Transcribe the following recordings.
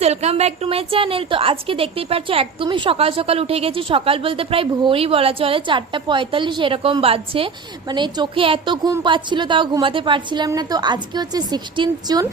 Friends welcome back to my channel তো আজকে দেখতেই পাচ্ছ, একদমই সকাল সকাল উঠে গেছি। সকাল বলতে প্রায় ভোরই বলা চলে, চারটা পঁয়তাল্লিশ এরকম বাজছে। মানে চোখে এত ঘুম পাচ্ছিল, তাও ঘুমাতে পারছিলাম না। তো আজকে হচ্ছে সিক্সটিন জুন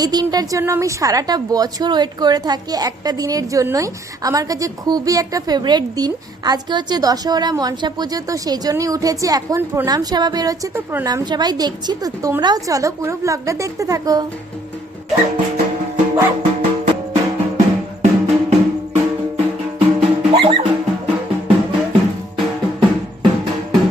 এই দিনটার জন্য আমি সারাটা বছর ওয়েট করে থাকি একটা দিনের জন্যই। আমার কাছে খুবই একটা ফেভারেট দিন। আজকে হচ্ছে দশহরা, মনসা পুজো, তো সেই জন্যই উঠেছি। এখন প্রণাম সভা বেরোচ্ছে, তো প্রণাম সবাই দেখছি। তো তোমরাও চলো পুরো ব্লগটা দেখতে থাকো।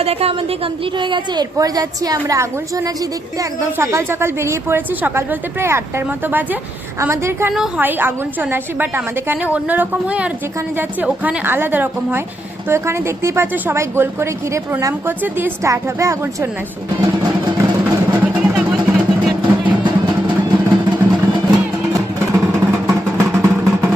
খাওয়া দেখা আমাদের কমপ্লিট হয়ে গেছে। এরপর যাচ্ছি আমরা আগুন সন্ন্যাসী দেখতে। একদম সকাল সকাল বেরিয়ে পড়েছি। সকাল বলতে প্রায় আটটার মতো বাজে। আমাদের এখানেও হয় আগুন সন্ন্যাসী বাট আমাদের এখানে অন্যরকম হয় আর যেখানে যাচ্ছে ওখানে আলাদা রকম হয়। তো এখানে দেখতেই পাচ্ছ সবাই গোল করে ঘিরে প্রণাম করছে। দিয়ে স্টার্ট হবে আগুন সন্ন্যাসী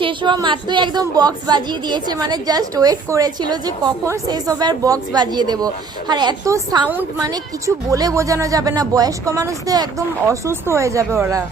শেষ হওয়া মাত্রই একদম বক্স বাজিয়ে দিয়েছে। মানে জাস্ট ওয়েট করেছিল যে কখন শেষ হবে আর বক্স বাজিয়ে দেব। আর এত সাউন্ড মানে কিছু বলে বোঝানো যাবে না। বয়স্ক মানুষদের একদম অসুস্থ হয়ে যাবে ওরা।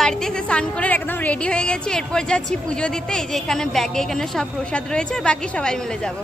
বাড়িতে এসে স্নান করে একদম রেডি হয়ে গেছি। এরপর যাচ্ছি পুজো দিতে। এই যে এখানে ব্যাগে এখানে সব প্রসাদ রয়েছে। বাকি সবাই মিলে যাব।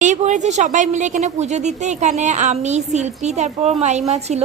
এই পড়েছে সবাই মিলে এখানে পুজো দিতে, এখানে আমি, শিল্পী, তারপর মাইমা ছিল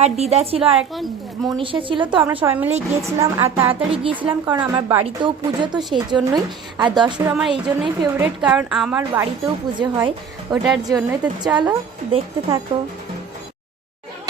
আর দিদা ছিল আর এখন মনীষা ছিল। তো আমরা সবাই মিলে গিয়েছিলাম আর তাড়াতাড়ি গিয়েছিলাম কারণ আমার বাড়িতেও পুজো, তো সেই জন্যই। আর দশরা আমার এই জন্যই ফেভারেট কারণ আমার বাড়িতেও পুজো হয় ওটার জন্যই। তো চলো, দেখতে থাকো।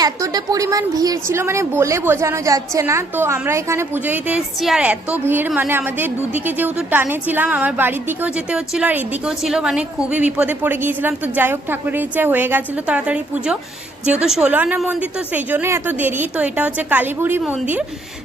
এতটা পরিমাণ ভিড় ছিল মানে বলে বোঝানো যাচ্ছে না। তো আমরা এখানে পুজো দিতে এসেছি আর এত ভিড় মানে আমাদের দুদিকে যেহেতু টানে ছিলাম, আমার বাড়ির দিকেও যেতে হচ্ছিল আর এদিকেও ছিল মানে খুবই বিপদে পড়ে গিয়েছিলাম। তো যাই হোক, ঠাকুরের ইচ্ছা হয়ে গেছিল তাড়াতাড়ি পুজো। যেহেতু ষোলো আনা মন্দির, তো সেই জন্যই এত দেরি। তো এটা হচ্ছে কালীবুড়ি মন্দির।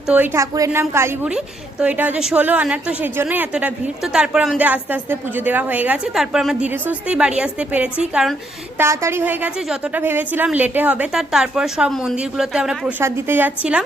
তো এই ঠাকুরের নাম কালীবুড়ি। তো এটা হচ্ছে ষোলো আনার, তো সেই জন্যই এতটা ভিড়। তো তারপর আমাদের আস্তে আস্তে পুজো দেওয়া হয়ে গেছে। তারপর আমরা ধীরে সুস্থেই বাড়ি আসতে পেরেছি, কারণ তাড়াতাড়ি হয়ে গেছে, যতটা ভেবেছিলাম লেটে হবে। তার তারপর সব মন্দিরগুলোতে আমরা প্রসাদ দিতে যাচ্ছিলাম।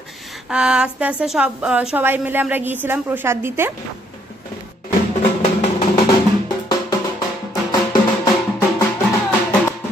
আস্তে আস্তে সব সবাই মিলে আমরা গিয়েছিলাম প্রসাদ দিতে।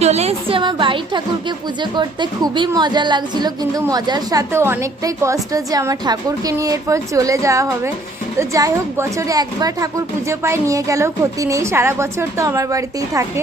চলে এসছি আমার বাড়ির ঠাকুরকে পুজো করতে। খুবই মজা লাগছিল, কিন্তু মজার সাথেও অনেকটাই কষ্ট যে আমার ঠাকুরকে নিয়ে এরপর চলে যাওয়া হবে। তো যাই হোক, বছরে একবার ঠাকুর পুজো পায়, নিয়ে গেলেও ক্ষতি নেই। সারা বছর তো আমার বাড়িতেই থাকে।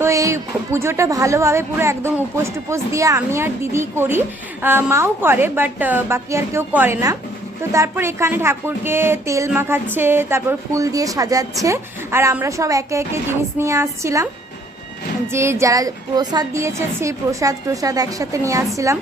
তো এই পুজোটা ভালোভাবে পুরো একদম উপোস টুপোস দিয়ে আমি আর দিদি করি। মাও করে বাট বাকি আর কেউ করে না। তো তারপর এখানে ঠাকুরকে তেল মাখাচ্ছে, তারপর ফুল দিয়ে সাজাচ্ছে, আর আমরা সব একে একে জিনিস নিয়ে আসছিলাম। যে যারা প্রসাদ দিয়েছে সেই প্রসাদ প্রসাদ একসাথে নিয়ে আসছিলাম।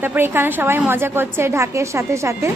তারপর এখানে সবাই মজা করছে ঢাকের সাথে সাথে।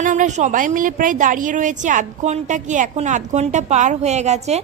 এখন আমরা সবাই মিলে প্রায় দাঁড়িয়ে রয়েছি। আধ ঘণ্টা কি এখন আধ ঘণ্টা পার হয়ে গেছে।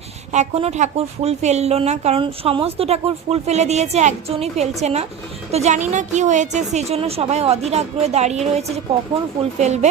এখনও ঠাকুর ফুল ফেলল না, কারণ সমস্ত ঠাকুর ফুল ফেলে দিয়েছে, একজনই ফেলছে না। তো জানি না কি হয়েছে সেই জন্য সবাই অধীর আগ্রহে দাঁড়িয়ে রয়েছে যে কখন ফুল ফেলবে।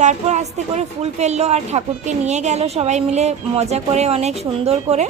তারপর আস্তে করে ফুল ফেলল আর ঠাকুরকে নিয়ে গেল সবাই মিলে, মজা করে, অনেক সুন্দর করে।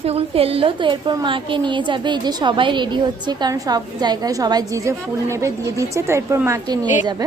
ফুল ফেলল তো এরপর মাকে নিয়ে যাবে। এই যে সবাই রেডি হচ্ছে কারণ সব জায়গায় সবাই যে যে ফুল নেবে দিয়ে দিচ্ছে তো এরপর মাকে নিয়ে যাবে।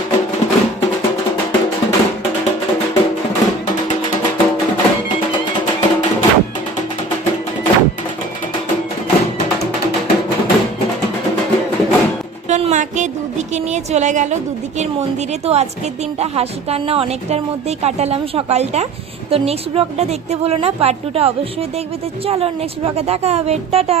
মাকে দুদিকে নিয়ে চলে গেল। দুদিকের মন্দিরে তো আজকের দিনটা হাসি কান্না অনেকটার মধ্যেই কাটালাম সকালটা। তো নেক্সট ব্লগটা দেখতে বলো না পার্ট টুটা অবশ্যই দেখবে। তো চলো নেক্সট ব্লগে দেখা হবে। টাটা!